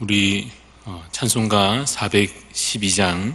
우리 어, 찬송가 412장,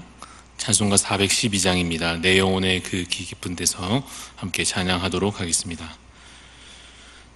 찬송가 412장입니다. 내 영혼의 그 깊은 데서 함께 찬양하도록 하겠습니다.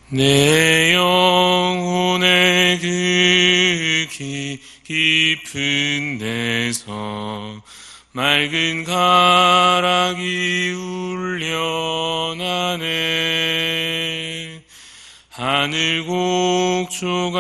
내 영혼의 그 깊은 데서 맑은 가락이 울려나네 하늘 곡조가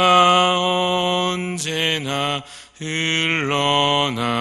언제나 흘러나와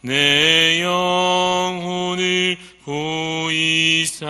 내 영혼을 보이사네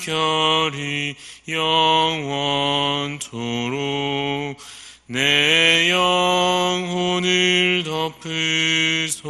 결이 영원토록 내 영혼을 덮으소서.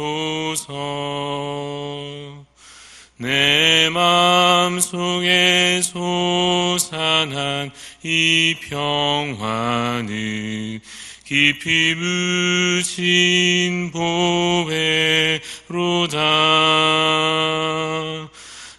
내 마음속에 솟아난 이 평화는 깊이 묻힌 보배로다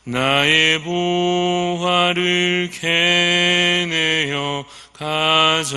나의 보화를 캐내어 가져갈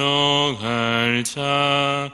자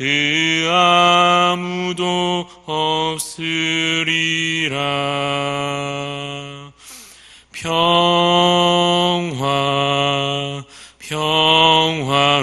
그 아무도 없으리라. 평화 평화로다.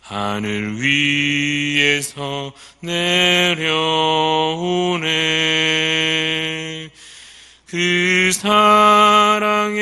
하늘 위에서 내려오네 그 사랑의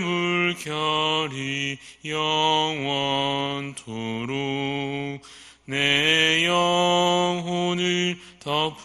물결이 영원토록 내 영혼을 덮으소서.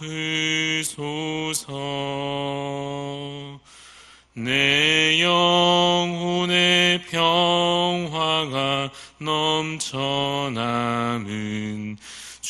내 영혼의 평화가 넘쳐남은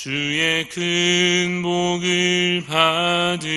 주의 큰 복을 받음이라.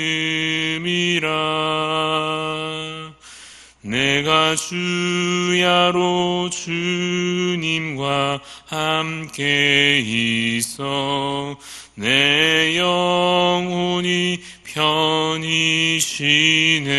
내가 주야로 주님과 함께 있어 내 영혼이 편히 쉬네.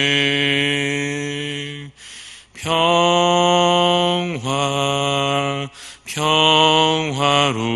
평화 평화로다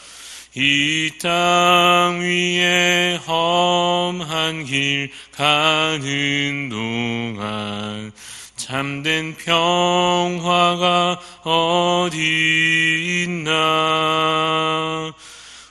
이 땅 위에 험한 길 가는 동안 참된 평화가 어디 있나?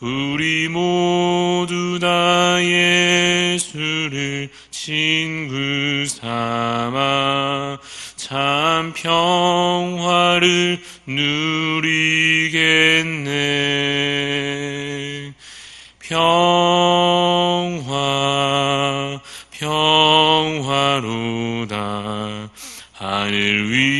우리 모두 다 예수를 친구 삼아 참 평화를 누리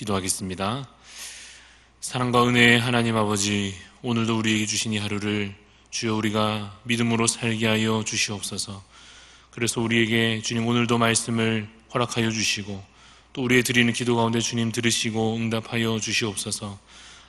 기도하겠습니다. 사랑과 은혜의 하나님 아버지, 오늘도 우리에게 주신 이 하루를 주여 우리가 믿음으로 살게 하여 주시옵소서. 그래서 우리에게 주님 오늘도 말씀을 허락하여 주시고 또 우리의 드리는 기도 가운데 주님 들으시고 응답하여 주시옵소서.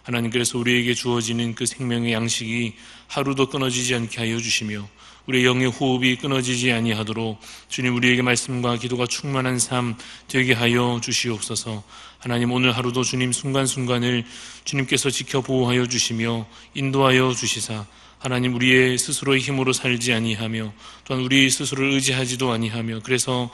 하나님께서 우리에게 주어지는 그 생명의 양식이 하루도 끊어지지 않게 하여 주시며 우리의 영의 호흡이 끊어지지 아니하도록 주님 우리에게 말씀과 기도가 충만한 삶 되게 하여 주시옵소서. 하나님 오늘 하루도 주님 순간순간을 주님께서 지켜 보호하여 주시며 인도하여 주시사 하나님 우리의 스스로의 힘으로 살지 아니하며 또한 우리 스스로를 의지하지도 아니하며 그래서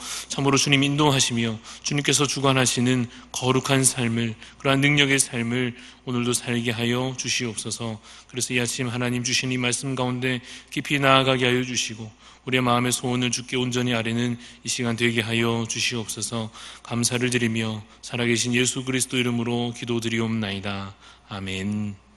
참으로 주님 인도하시며 주님께서 주관하시는 거룩한 삶을 그러한 능력의 삶을 오늘도 살게 하여 주시옵소서. 그래서 이 아침 하나님 주신 이 말씀 가운데 깊이 나아가게 하여 주시고 우리의 마음의 소원을 주께 온전히 아뢰는 이 시간 되게 하여 주시옵소서. 감사를 드리며 살아계신 예수 그리스도 이름으로 기도드리옵나이다. 아멘.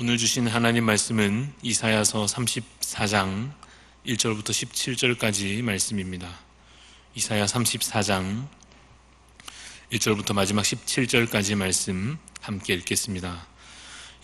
오늘 주신 하나님 말씀은 이사야서 34장 1절부터 17절까지 말씀입니다. 이사야 34장 1절부터 마지막 17절까지 말씀 함께 읽겠습니다.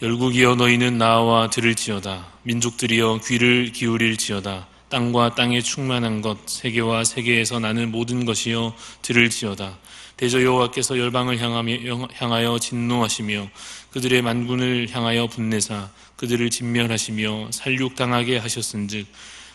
열국이여 너희는 나와 들을지어다 민족들이여 귀를 기울일지어다 땅과 땅에 충만한 것 세계와 세계에서 나는 모든 것이여 들을지어다 대저 여호와께서 열방을 향하여 진노하시며 그들의 만군을 향하여 분내사 그들을 진멸하시며 살육당하게 하셨은즉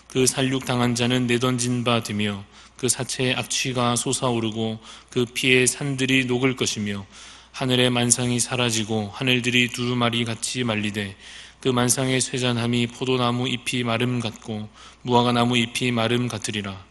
그 살육당한 자는 내던진 바 되며 그 사체의 악취가 솟아오르고 그 피의 산들이 녹을 것이며 하늘의 만상이 사라지고 하늘들이 두루마리 같이 말리되 그 만상의 쇠잔함이 포도나무 잎이 마름 같고 무화과 나무 잎이 마름 같으리라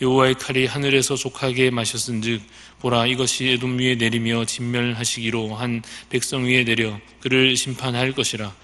여호와의 칼이 하늘에서 족하게 마셨은즉 보라 이것이 에돔 위에 내리며 진멸하시기로 한 백성 위에 내려 그를 심판할 것이라.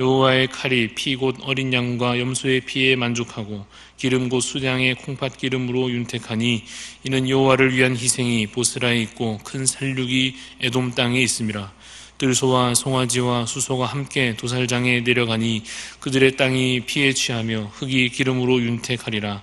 여호와의 칼이 피 곧 어린 양과 염소의 피에 만족하고 기름 곧 수량의 콩팥 기름으로 윤택하니 이는 여호와를 위한 희생이 보스라에 있고 큰 살육이 에돔 땅에 있음이라 들소와 송아지와 수소가 함께 도살장에 내려가니 그들의 땅이 피에 취하며 흙이 기름으로 윤택하리라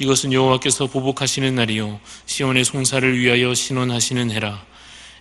이것은 여호와께서 보복하시는 날이요 시온의 송사를 위하여 신원하시는 해라.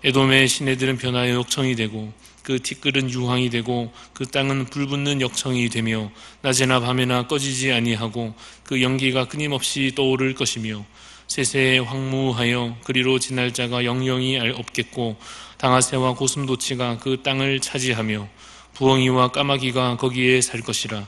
에돔의 시내들은 변하여 역청이 되고 그 티끌은 유황이 되고 그 땅은 불붙는 역청이 되며 낮에나 밤에나 꺼지지 아니하고 그 연기가 끊임없이 떠오를 것이며 세세에 황무하여 그리로 지날 자가 영영이 없겠고 당아새와 고슴도치가 그 땅을 차지하며 부엉이와 까마귀가 거기에 살 것이라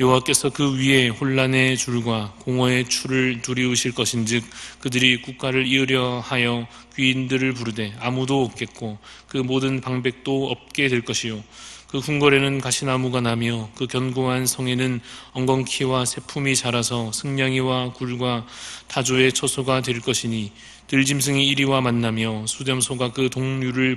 여호와께서 그 위에 혼란의 줄과 공허의 추를 두리우실 것인즉 그들이 국가를 이으려 하여 귀인들을 부르되 아무도 없겠고 그 모든 방백도 없게 될 것이요. 그 궁궐에는 가시나무가 나며 그 견고한 성에는 엉겅퀴와 새품이 자라서 승냥이와 굴과 타조의 처소가 될 것이니 들짐승이 이리와 만나며 수렴소가 그 동류를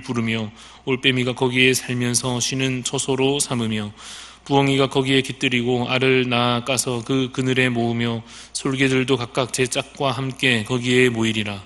부르며 올빼미가 거기에 살면서 쉬는 처소로 삼으며 부엉이가 거기에 깃들이고 알을 낳아 까서 그 그늘에 모으며 솔개들도 각각 제 짝과 함께 거기에 모이리라.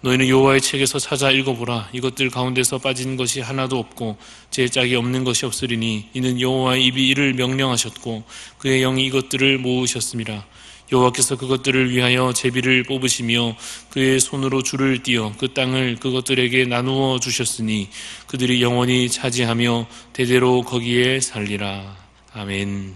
너희는 여호와의 책에서 찾아 읽어보라. 이것들 가운데서 빠진 것이 하나도 없고 제 짝이 없는 것이 없으리니 이는 여호와의 입이 이를 명령하셨고 그의 영이 이것들을 모으셨습니다. 여호와께서 그것들을 위하여 제비를 뽑으시며 그의 손으로 줄을 띄어 그 땅을 그것들에게 나누어 주셨으니 그들이 영원히 차지하며 대대로 거기에 살리라. 아멘.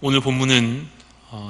오늘 본문은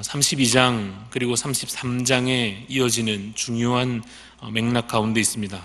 32장 어, 그리고 33장에 이어지는 중요한 어, 맥락 가운데 있습니다.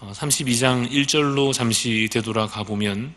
32장 어, 1절로 잠시 되돌아가 보면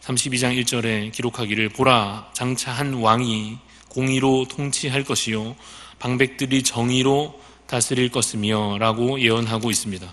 32장 1절에 기록하기를 보라 장차 한 왕이 공의로 통치할 것이요 방백들이 정의로 다스릴 것이며 라고 예언하고 있습니다.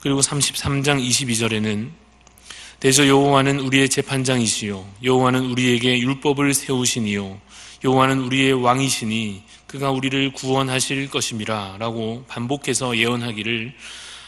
그리고 33장 22절에는 대저 여호와는 우리의 재판장이시요. 여호와는 우리에게 율법을 세우시니요. 여호와는 우리의 왕이시니 그가 우리를 구원하실 것임이라라고 반복해서 예언하기를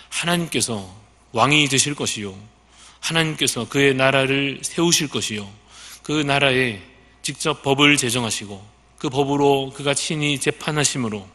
하나님께서 왕이 되실 것이요. 하나님께서 그의 나라를 세우실 것이요. 그 나라에 직접 법을 제정하시고 그 법으로 그가 친히 재판하심으로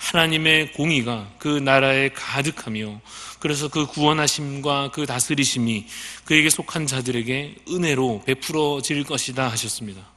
하나님의 공의가 그 나라에 가득하며 그래서 그 구원하심과 그 다스리심이 그에게 속한 자들에게 은혜로 베풀어질 것이다 하셨습니다.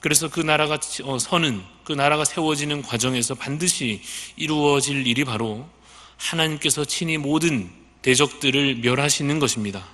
그래서 그 나라가 어, 서는 그 나라가 세워지는 과정에서 반드시 이루어질 일이 바로 하나님께서 친히 모든 대적들을 멸하시는 것입니다.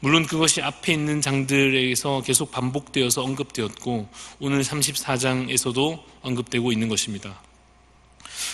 물론 그것이 앞에 있는 장들에서 계속 반복되어서 언급되었고 오늘 34장에서도 언급되고 있는 것입니다.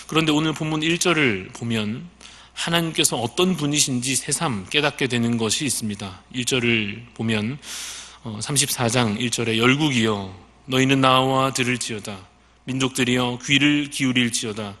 그런데 오늘 본문 1절을 보면 하나님께서 어떤 분이신지 새삼 깨닫게 되는 것이 있습니다. 1절을 보면 34장 어, 1절에 열국이여 너희는 나와 들을지어다 민족들이여 귀를 기울일지어다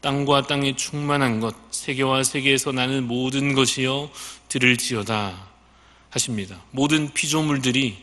땅과 땅에 충만한 것 세계와 세계에서 나는 모든 것이여 들을지어다 하십니다. 모든 피조물들이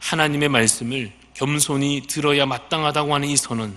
하나님의 말씀을 겸손히 들어야 마땅하다고 하는 이 선언.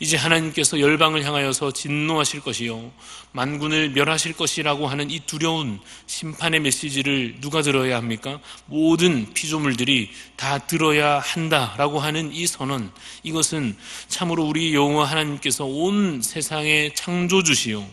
이제 하나님께서 열방을 향하여서 진노하실 것이요. 만군을 멸하실 것이라고 하는 이 두려운 심판의 메시지를 누가 들어야 합니까? 모든 피조물들이 다 들어야 한다라고 하는 이 선언. 이것은 참으로 우리 여호와 하나님께서 온 세상의 창조주시요.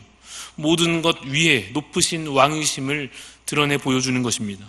모든 것 위에 높으신 왕이심을 드러내 보여주는 것입니다.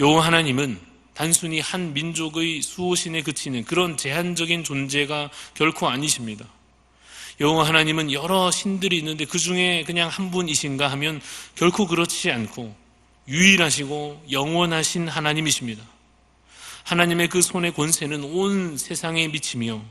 여호와 하나님은 단순히 한 민족의 수호신에 그치는 그런 제한적인 존재가 결코 아니십니다. 여호와 하나님은 여러 신들이 있는데 그 중에 그냥 한 분이신가 하면 결코 그렇지 않고 유일하시고 영원하신 하나님이십니다. 하나님의 그 손의 권세는 온 세상에 미치며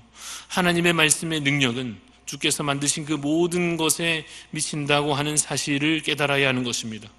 하나님의 말씀의 능력은 주께서 만드신 그 모든 것에 미친다고 하는 사실을 깨달아야 하는 것입니다.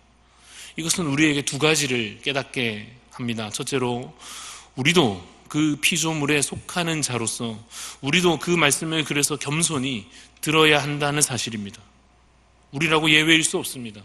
이것은 우리에게 두 가지를 깨닫게 합니다. 첫째로 우리도 그 피조물에 속하는 자로서 우리도 그 말씀을 그래서 겸손히 들어야 한다는 사실입니다. 우리라고 예외일 수 없습니다.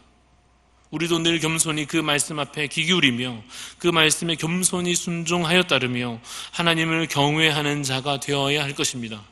우리도 늘 겸손히 그 말씀 앞에 귀 기울이며 그 말씀에 겸손히 순종하여 따르며 하나님을 경외하는 자가 되어야 할 것입니다.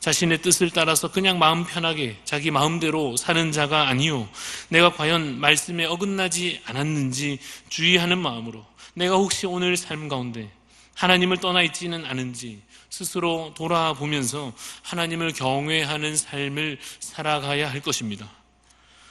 자신의 뜻을 따라서 그냥 마음 편하게 자기 마음대로 사는 자가 아니요. 내가 과연 말씀에 어긋나지 않았는지 주의하는 마음으로 내가 혹시 오늘 삶 가운데 하나님을 떠나 있지는 않은지 스스로 돌아보면서 하나님을 경외하는 삶을 살아가야 할 것입니다.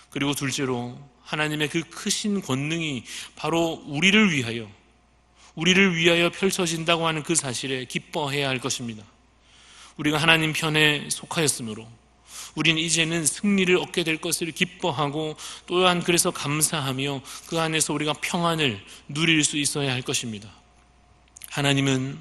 그리고 둘째로 하나님의 그 크신 권능이 바로 우리를 위하여 우리를 위하여 펼쳐진다고 하는 그 사실에 기뻐해야 할 것입니다. 우리가 하나님 편에 속하였으므로 우리는 이제는 승리를 얻게 될 것을 기뻐하고 또한 그래서 감사하며 그 안에서 우리가 평안을 누릴 수 있어야 할 것입니다. 하나님은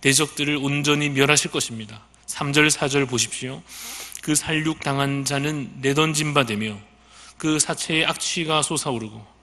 대적들을 온전히 멸하실 것입니다. 3절, 4절 보십시오. 그 살육 당한 자는 내던진 바 되며 그 사체의 악취가 솟아오르고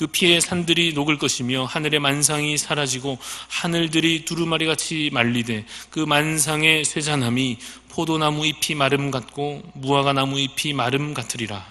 그 피의 산들이 녹을 것이며 하늘의 만상이 사라지고 하늘들이 두루마리 같이 말리되 그 만상의 쇠잔함이 포도나무 잎이 마름 같고 무화과 나무 잎이 마름 같으리라.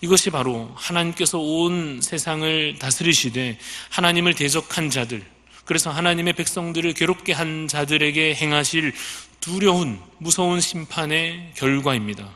이것이 바로 하나님께서 온 세상을 다스리시되 하나님을 대적한 자들, 그래서 하나님의 백성들을 괴롭게 한 자들에게 행하실 두려운, 무서운 심판의 결과입니다.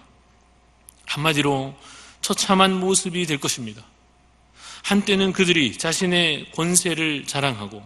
한마디로 처참한 모습이 될 것입니다. 한때는 그들이 자신의 권세를 자랑하고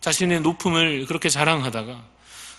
자신의 높음을 그렇게 자랑하다가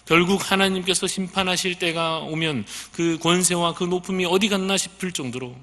결국 하나님께서 심판하실 때가 오면 그 권세와 그 높음이 어디 갔나 싶을 정도로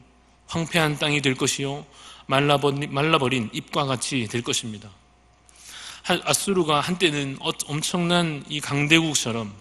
황폐한 땅이 될 것이요 말라버린 잎과 같이 될 것입니다. 아수르가 한때는 어, 엄청난 이 강대국처럼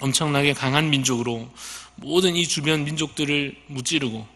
엄청나게 강한 민족으로 모든 이 주변 민족들을 무찌르고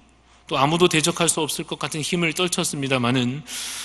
또 아무도 대적할 수 없을 것 같은 힘을 떨쳤습니다만은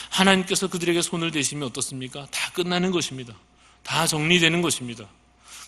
하나님께서 그들에게 손을 대시면 어떻습니까? 다 끝나는 것입니다. 다 정리되는 것입니다.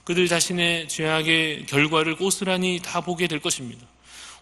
그들 자신의 죄악의 결과를 고스란히 다 보게 될 것입니다.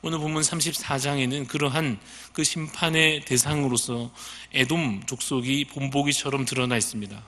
오늘 본문 34장에는 그러한 그 심판의 대상으로서 에돔 족속이 본보기처럼 드러나 있습니다.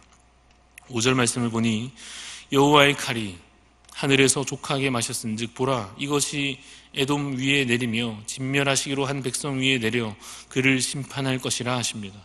5절 말씀을 보니 여호와의 칼이 하늘에서 족하게 마셨은즉 보라 이것이 에돔 위에 내리며 진멸하시기로 한 백성 위에 내려 그를 심판할 것이라 하십니다.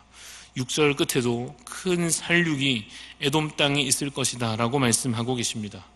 6절 끝에도 큰 살육이 에돔 땅에 있을 것이다 라고 말씀하고 계십니다.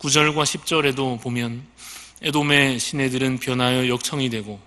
9절과 10절에도 보면 에돔의 시내들은 변하여 역청이 되고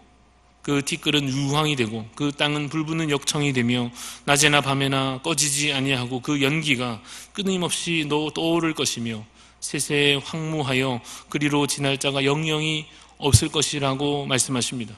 그 티끌은 유황이 되고 그 땅은 불붙는 역청이 되며 낮에나 밤에나 꺼지지 아니하고 그 연기가 끊임없이 떠오를 것이며 세세에 황무하여 그리로 지날 자가 영영이 없을 것이라고 말씀하십니다.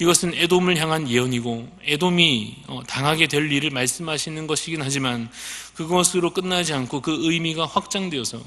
이것은 에돔을 향한 예언이고 에돔이 어, 당하게 될 일을 말씀하시는 것이긴 하지만 그것으로 끝나지 않고 그 의미가 확장되어서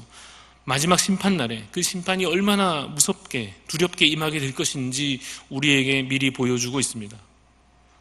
마지막 심판 날에 그 심판이 얼마나 무섭게 두렵게 임하게 될 것인지 우리에게 미리 보여주고 있습니다.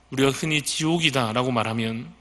우리가 흔히 지옥이다라고 말하면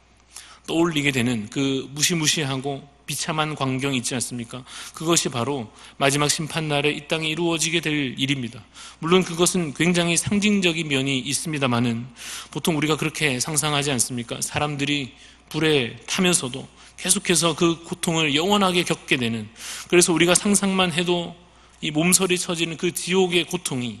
떠올리게 되는 그 무시무시하고 비참한 광경이 있지 않습니까? 그것이 바로 마지막 심판날에 이 땅에 이루어지게 될 일입니다. 물론 그것은 굉장히 상징적인 면이 있습니다만은 보통 우리가 그렇게 상상하지 않습니까? 사람들이 불에 타면서도 계속해서 그 고통을 영원하게 겪게 되는 그래서 우리가 상상만 해도 이 몸서리 쳐지는 그 지옥의 고통이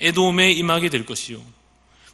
에돔에 임하게 될 것이요.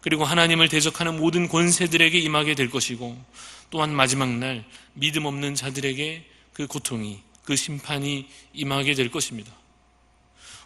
그리고 하나님을 대적하는 모든 권세들에게 임하게 될 것이고 또한 마지막 날 믿음 없는 자들에게 그 고통이 그 심판이 임하게 될 것입니다.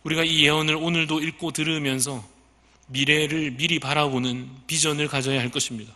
우리가 이 예언을 오늘도 읽고 들으면서 미래를 미리 바라보는 비전을 가져야 할 것입니다.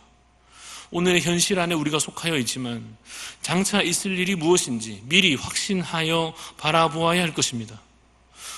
오늘의 현실 안에 우리가 속하여 있지만 장차 있을 일이 무엇인지 미리 확신하여 바라보아야 할 것입니다.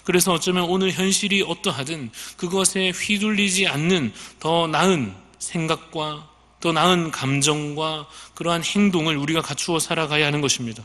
그래서 어쩌면 오늘 현실이 어떠하든 그것에 휘둘리지 않는 더 나은 생각과 더 나은 감정과 그러한 행동을 우리가 갖추어 살아가야 하는 것입니다.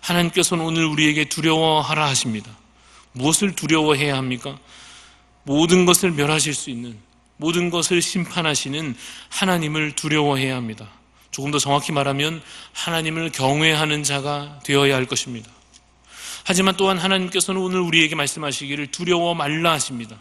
하나님께서는 오늘 우리에게 두려워하라 하십니다. 무엇을 두려워해야 합니까? 모든 것을 멸하실 수 있는 모든 것을 심판하시는 하나님을 두려워해야 합니다. 조금 더 정확히 말하면 하나님을 경외하는 자가 되어야 할 것입니다. 하지만 또한 하나님께서는 오늘 우리에게 말씀하시기를 두려워 말라 하십니다.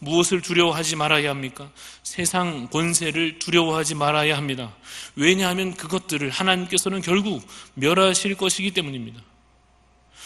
무엇을 두려워하지 말아야 합니까? 세상 권세를 두려워하지 말아야 합니다. 왜냐하면 그것들을 하나님께서는 결국 멸하실 것이기 때문입니다.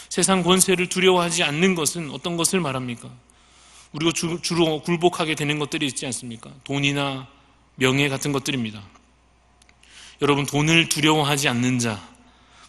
세상 권세를 두려워하지 않는 것은 어떤 것을 말합니까? 우리가 주, 주로 굴복하게 되는 것들이 있지 않습니까? 돈이나 명예 같은 것들입니다. 여러분, 돈을 두려워하지 않는 자,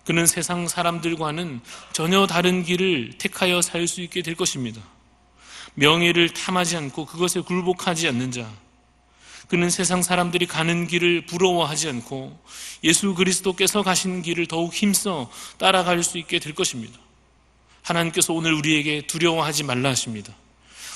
그는 세상 사람들과는 전혀 다른 길을 택하여 살 수 있게 될 것입니다. 명예를 탐하지 않고 그것에 굴복하지 않는 자, 그는 세상 사람들이 가는 길을 부러워하지 않고 예수 그리스도께서 가신 길을 더욱 힘써 따라갈 수 있게 될 것입니다. 하나님께서 오늘 우리에게 두려워하지 말라 하십니다.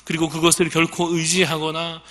그리고 그것을 결코 의지하거나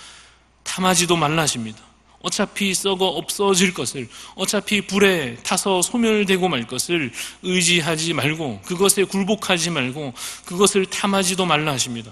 탐하지도 말라 하십니다. 어차피 썩어 없어질 것을, 어차피 불에 타서 소멸되고 말 것을 의지하지 말고, 그것에 굴복하지 말고, 그것을 탐하지도 말라 하십니다.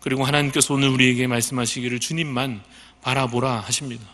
그리고 하나님께서 오늘 우리에게 말씀하시기를 주님만 바라보라 하십니다.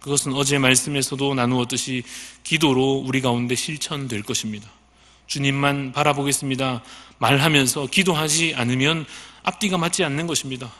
그것은 어제 말씀에서도 나누었듯이 기도로 우리 가운데 실천될 것입니다. 주님만 바라보겠습니다. 말하면서 기도하지 않으면 앞뒤가 맞지 않는 것입니다.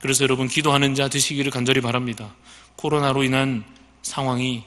그래서 여러분 기도하는 자 되시기를 간절히 바랍니다. 코로나로 인한 상황이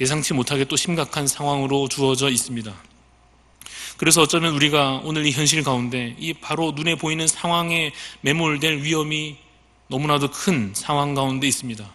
예상치 못하게 또 심각한 상황으로 주어져 있습니다. 그래서 어쩌면 우리가 오늘 이 현실 가운데 이 바로 눈에 보이는 상황에 매몰될 위험이 너무나도 큰 상황 가운데 있습니다.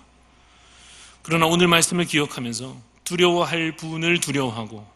그러나 오늘 말씀을 기억하면서 두려워할 분을 두려워하고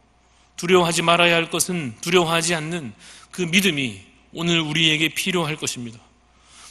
두려워하지 말아야 할 것은 두려워하지 않는 그 믿음이 오늘 우리에게 필요할 것입니다.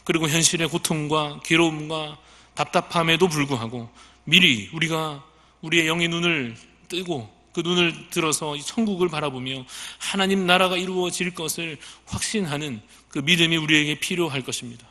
그리고 현실의 고통과 괴로움과 답답함에도 불구하고 미리 우리가 우리의 영의 눈을 뜨고 그 눈을 들어서 천국을 바라보며 하나님 나라가 이루어질 것을 확신하는 그 믿음이 우리에게 필요할 것입니다.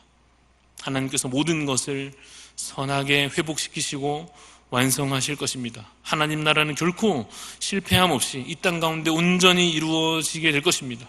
하나님께서 모든 것을 선하게 회복시키시고 완성하실 것입니다. 하나님 나라는 결코 실패함 없이 이 땅 가운데 온전히 이루어지게 될 것입니다.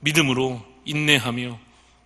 믿음으로 인내하며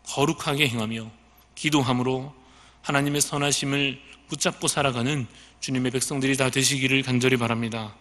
거룩하게 행하며 기도함으로 하나님의 선하심을 붙잡고 살아가는 주님의 백성들이 다 되시기를 간절히 바랍니다.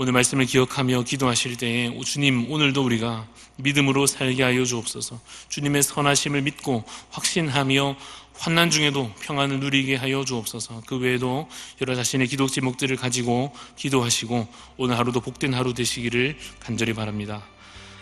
오늘 말씀을 기억하며 기도하실 때에 주님 오늘도 우리가 믿음으로 살게 하여 주옵소서. 주님의 선하심을 믿고 확신하며 환난 중에도 평안을 누리게 하여 주옵소서. 그 외에도 여러 자신의 기도 제목들을 가지고 기도하시고 오늘 하루도 복된 하루 되시기를 간절히 바랍니다.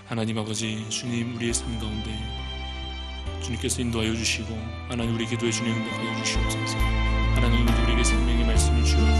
하나님 아버지 주님 우리의 삶 가운데 주님께서 인도하여 주시고 하나님 우리 기도에 주님 응답하여 주시옵소서. 하나님 오늘도 우리에게 생명의 말씀을 주어